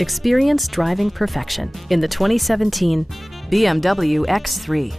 Experience driving perfection in the 2017 BMW X3.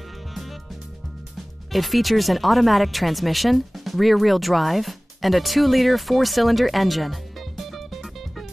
It features an automatic transmission, rear-wheel drive, and a 2-liter four-cylinder engine.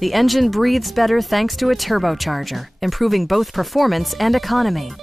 The engine breathes better thanks to a turbocharger, improving both performance and economy.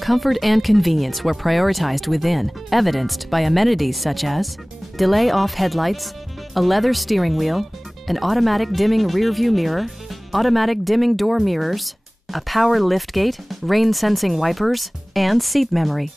Comfort and convenience were prioritized within, evidenced by amenities such as delay off headlights, a leather steering wheel, an automatic dimming rearview mirror, automatic dimming door mirrors, a power liftgate, rain sensing wipers, and seat memory.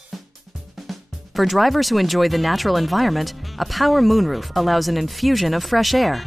For drivers who enjoy the natural environment, a power moonroof allows an infusion of fresh air.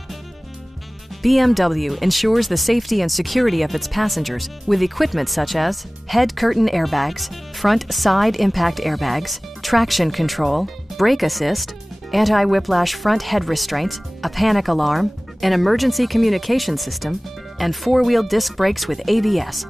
BMW ensures the safety and security of its passengers with equipment such as head curtain airbags, front side impact airbags, traction control, brake assist, anti-whiplash front head restraint, a panic alarm, an emergency communication system, and four-wheel disc brakes with ABS.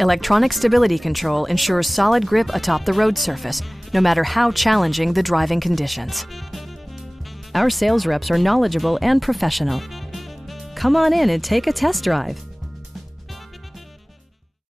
Electronic stability control ensures solid grip atop the road surface, no matter how challenging the driving conditions. Our sales reps are knowledgeable and professional. Come on in and take a test drive.